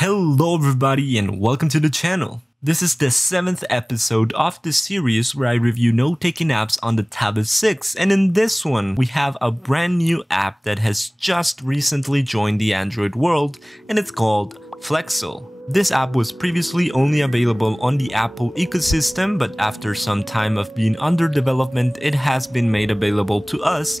Hello everybody and welcome to the channel. This is the 7th episode of the series where I review note-taking apps on the Tab S6 and in this one we have a brand new app that has just recently joined the Android world and it's called Flexcil. This app was previously only available on the Apple ecosystem but after some time of being under development it has been made available to us,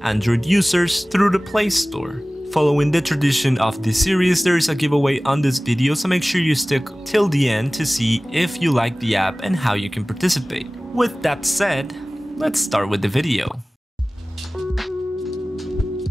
Android users, through the Play Store. Following the tradition of this series, there is a giveaway on this video so make sure you stick till the end to see if you like the app and how you can participate. With that said, let's start with the video.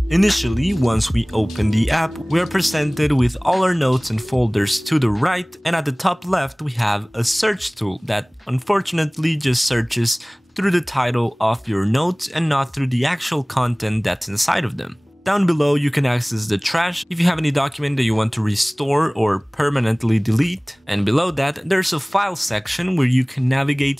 Initially, once we open the app, we are presented with all our notes and folders to the right and at the top left we have a search tool that unfortunately just searches through the title of your notes and not through the actual content that's inside of them. Down below, you can access the trash if you have any document that you want to restore or permanently delete. And below that, there's a file section where you can navigate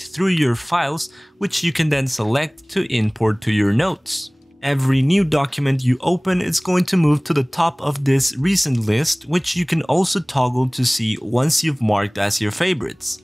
through your files, which you can then select to import to your notes. Every new document you open is going to move to the top of this recent list, which you can also toggle to see once you've marked as your favorites.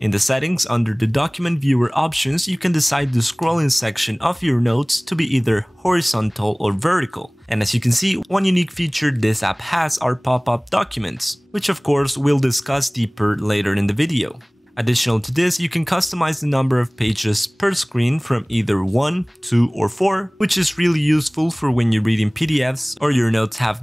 In the settings under the document viewer options, you can decide the scrolling section of your notes to be either horizontal or vertical. And as you can see, one unique feature this app has are pop-up documents, which of course we'll discuss deeper later in the video. Additional to this, you can customize the number of pages per screen from either 1, 2 or 4, which is really useful for when you're reading PDFs or your notes have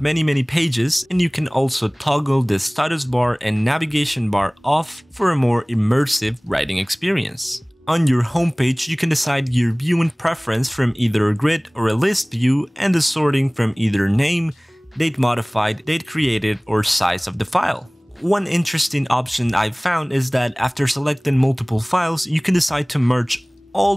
many many pages and you can also toggle the status bar and navigation bar off for a more immersive writing experience. On your homepage, you can decide your viewing preference from either a grid or a list view and the sorting from either name, date modified, date created or size of the file. One interesting option I've found is that after selecting multiple files, you can decide to merge all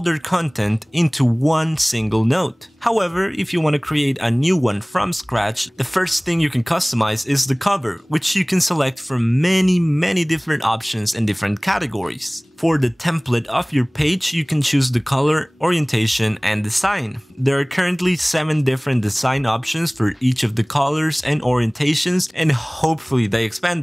their content into one single note. However, if you want to create a new one from scratch, the first thing you can customize is the cover, which you can select from many many different options and different categories. For the template of your page, you can choose the color, orientation, and design. There are currently 7 different design options for each of the colors and orientations, and hopefully they expand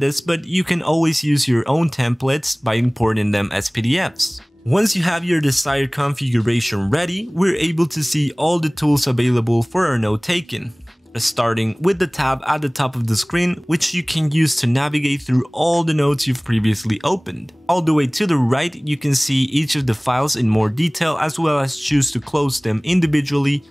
this, but you can always use your own templates by importing them as PDFs. Once you have your desired configuration ready, we're able to see all the tools available for our note taking. Starting with the tab at the top of the screen, which you can use to navigate through all the notes you've previously opened. All the way to the right, you can see each of the files in more detail as well as choose to close them individually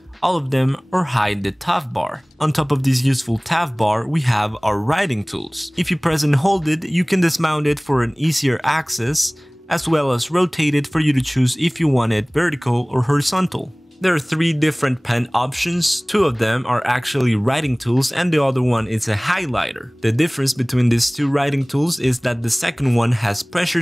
all of them or hide the tab bar. On top of this useful tab bar, we have our writing tools. If you press and hold it, you can dismount it for an easier access as well as rotate it for you to choose if you want it vertical or horizontal. There are three different pen options, two of them are actually writing tools and the other one is a highlighter. The difference between these two writing tools is that the second one has pressure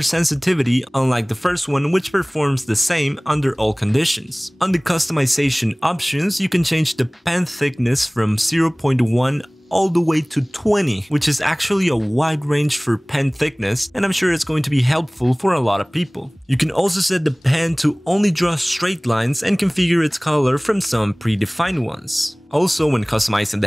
sensitivity unlike the first one which performs the same under all conditions. On the customization options, you can change the pen thickness from 0.1 all the way to 20, which is actually a wide range for pen thickness and I'm sure it's going to be helpful for a lot of people. You can also set the pen to only draw straight lines and configure its color from some predefined ones. Also, when customizing the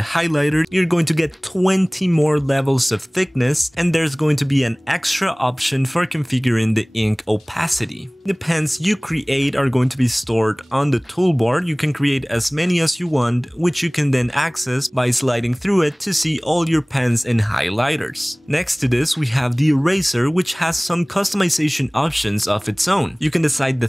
highlighter, you're going to get 20 more levels of thickness and there's going to be an extra option for configuring the ink opacity. The pens you create are going to be stored on the toolbar. You can create as many as you want, which you can then access by sliding through it to see all your pens and highlighters. Next to this, we have the eraser, which has some customization options of its own. You can decide the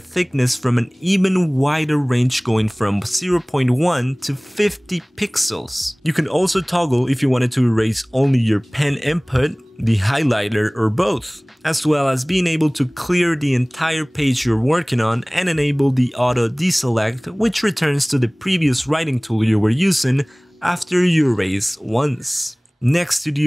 thickness from an even wider range going from 0.1 to 50 50 pixels. You can also toggle if you wanted to erase only your pen input, the highlighter or both, as well as being able to clear the entire page you're working on and enable the auto deselect which returns to the previous writing tool you were using after you erase once. Next to the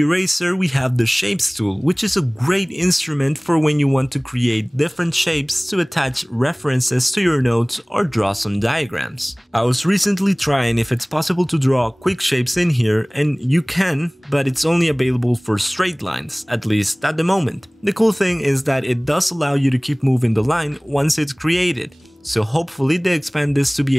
eraser, we have the shapes tool, which is a great instrument for when you want to create different shapes to attach references to your notes or draw some diagrams. I was recently trying if it's possible to draw quick shapes in here, and you can, but it's only available for straight lines, at least at the moment. The cool thing is that it does allow you to keep moving the line once it's created, so hopefully they expand this to be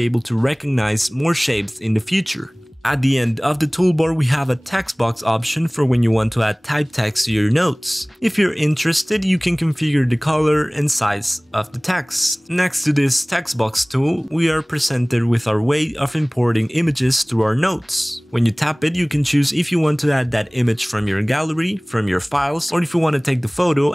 able to recognize more shapes in the future. At the end of the toolbar, we have a text box option for when you want to add type text to your notes. If you're interested, you can configure the color and size of the text. Next to this text box tool, we are presented with our way of importing images to our notes. When you tap it, you can choose if you want to add that image from your gallery, from your files, or if you want to take the photo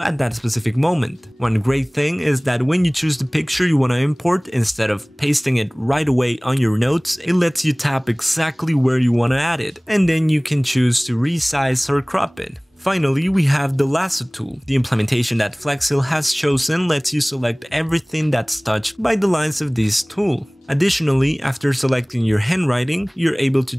at that specific moment. One great thing is that when you choose the picture you want to import, instead of pasting it right away on your notes, it lets you tap exactly where you want to add it, and then you can choose to resize or crop it. Finally, we have the lasso tool. The implementation that Flexcil has chosen lets you select everything that's touched by the lines of this tool. Additionally, after selecting your handwriting, you're able to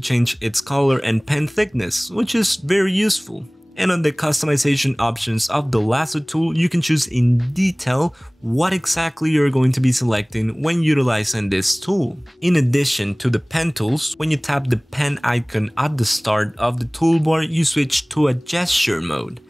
change its color and pen thickness, which is very useful and on the customization options of the lasso tool you can choose in detail what exactly you're going to be selecting when utilizing this tool. In addition to the pen tools, when you tap the pen icon at the start of the toolbar you switch to a gesture mode.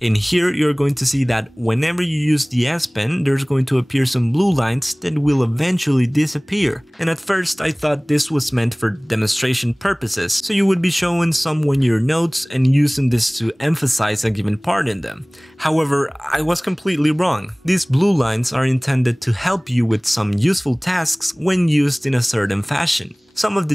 In here, you're going to see that whenever you use the S Pen, there's going to appear some blue lines that will eventually disappear. And at first, I thought this was meant for demonstration purposes, so you would be showing someone your notes and using this to emphasize a given part in them. However, I was completely wrong. These blue lines are intended to help you with some useful tasks when used in a certain fashion. Some of the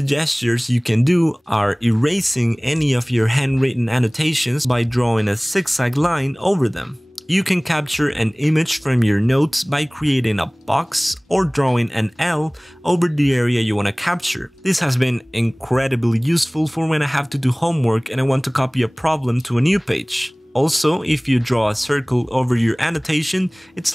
gestures you can do are erasing any of your handwritten annotations by drawing a zigzag line over them. You can capture an image from your notes by creating a box or drawing an L over the area you want to capture. This has been incredibly useful for when I have to do homework and I want to copy a problem to a new page. Also, if you draw a circle over your annotation, it's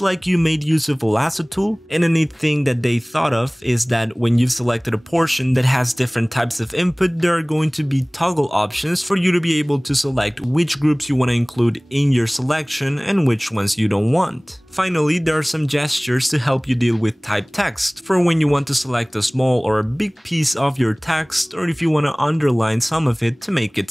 like you made use of a lasso tool. And a neat thing that they thought of is that when you've selected a portion that has different types of input, there are going to be toggle options for you to be able to select which groups you want to include in your selection and which ones you don't want. Finally, there are some gestures to help you deal with typed text, for when you want to select a small or a big piece of your text, or if you want to underline some of it to make it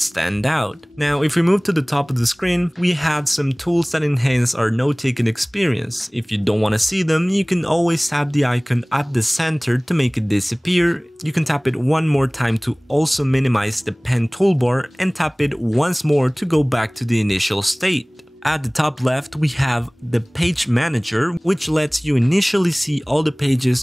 stand out. Now, if we move to the top of the screen, we have some tools that enhance our note-taking experience. If you don't want to see them, you can always tap the icon at the center to make it disappear. You can tap it one more time to also minimize the pen toolbar and tap it once more to go back to the initial state. At the top left, we have the page manager, which lets you initially see all the pages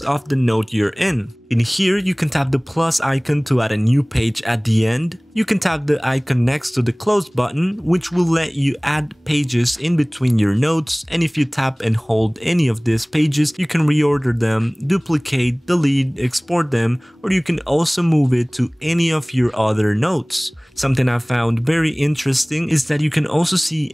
of the note you're in. In here, you can tap the plus icon to add a new page at the end. You can tap the icon next to the close button, which will let you add pages in between your notes. And if you tap and hold any of these pages, you can reorder them, duplicate, delete, export them, or you can also move it to any of your other notes. Something I found very interesting is that you can also see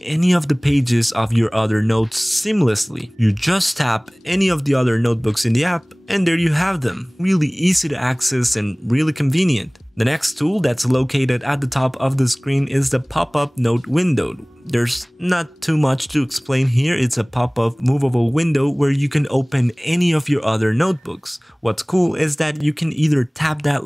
any of the pages of your other notes seamlessly. You just tap any of the other notebooks in the app and there you have them. Really easy to access and really convenient. The next tool that's located at the top of the screen is the pop-up note window. There's not too much to explain here, it's a pop-up movable window where you can open any of your other notebooks. What's cool is that you can either tap that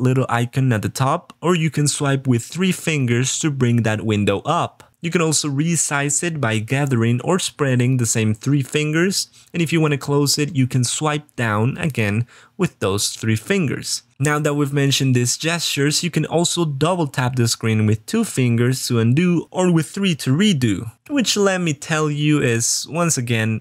little icon at the top or you can swipe with three fingers to bring that window up. You can also resize it by gathering or spreading the same three fingers, and if you want to close it, you can swipe down again with those three fingers. Now that we've mentioned these gestures, you can also double tap the screen with two fingers to undo or with three to redo, which let me tell you is, once again,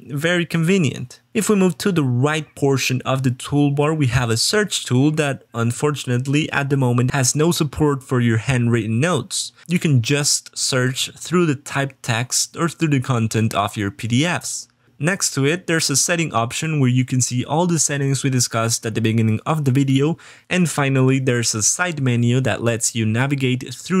very convenient. If we move to the right portion of the toolbar, we have a search tool that unfortunately at the moment has no support for your handwritten notes. You can just search through the typed text or through the content of your PDFs. Next to it, there's a setting option where you can see all the settings we discussed at the beginning of the video. And finally, there's a side menu that lets you navigate through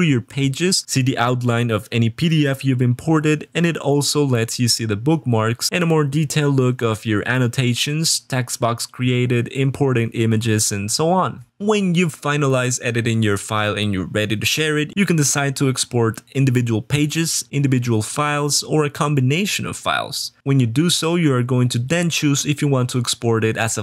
your pages, see the outline of any PDF you've imported, and it also lets you see the bookmarks and a more detailed look of your annotations, text box created, importing images, and so on. When you've finalized editing your file and you're ready to share it, you can decide to export individual pages, individual files, or a combination of files. When you do so, you are going to then choose if you want to export it as a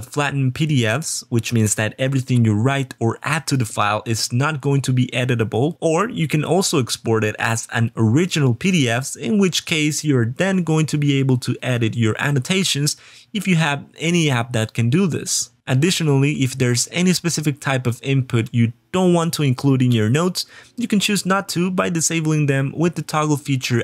flattened PDFs, which means that everything you write or add to the file is not going to be editable, or you can also export it as an original PDFs, in which case you're then going to be able to edit your annotations if you have any app that can do this. Additionally, if there's any specific type of input you don't want to include in your notes, you can choose not to by disabling them with the toggle feature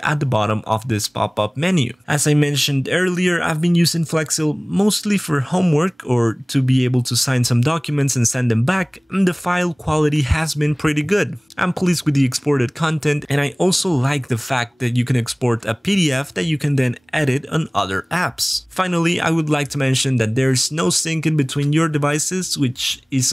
at the bottom of this pop-up menu. As I mentioned earlier, I've been using Flexcil mostly for homework or to be able to sign some documents and send them back, and the file quality has been pretty good. I'm pleased with the exported content and I also like the fact that you can export a PDF that you can then edit on other apps. Finally, I would like to mention that there's no syncing between your devices, which is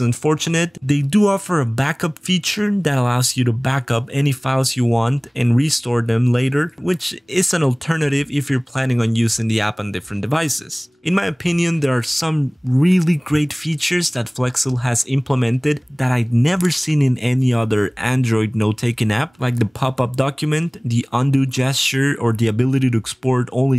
unfortunate. They do offer a backup feature that allows you to back up any files you want and restore them later, which is an alternative if you're planning on using the app on different devices. In my opinion, there are some really great features that Flexcil has implemented that I'd never seen in any other Android note-taking app, like the pop-up document, the undo gesture, or the ability to export only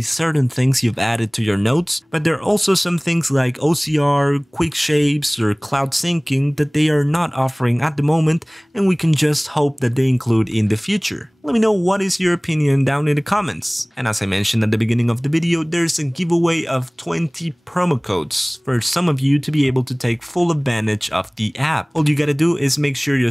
certain things you've added to your notes. But there are also some things like OCR, quick shapes, or cloud syncing that they are not offering at the moment, and we can just hope that they include in the future. Let me know what is your opinion down in the comments. And as I mentioned at the beginning of the video, there's a giveaway of 20 promo codes for some of you to be able to take full advantage of the app. All you gotta do is make sure you're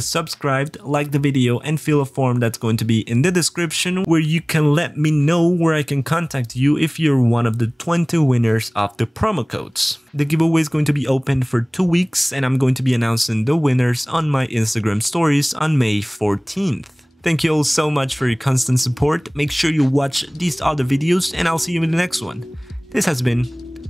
subscribed, like the video, and fill a form that's going to be in the description where you can let me know where I can contact you if you're one of the 20 winners of the promo codes. The giveaway is going to be open for two weeks and I'm going to be announcing the winners on my Instagram stories on May 14th. Thank you all so much for your constant support. Make sure you watch these other videos and I'll see you in the next one. This has been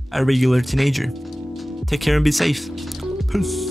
a regular teenager. Take care and be safe. Peace.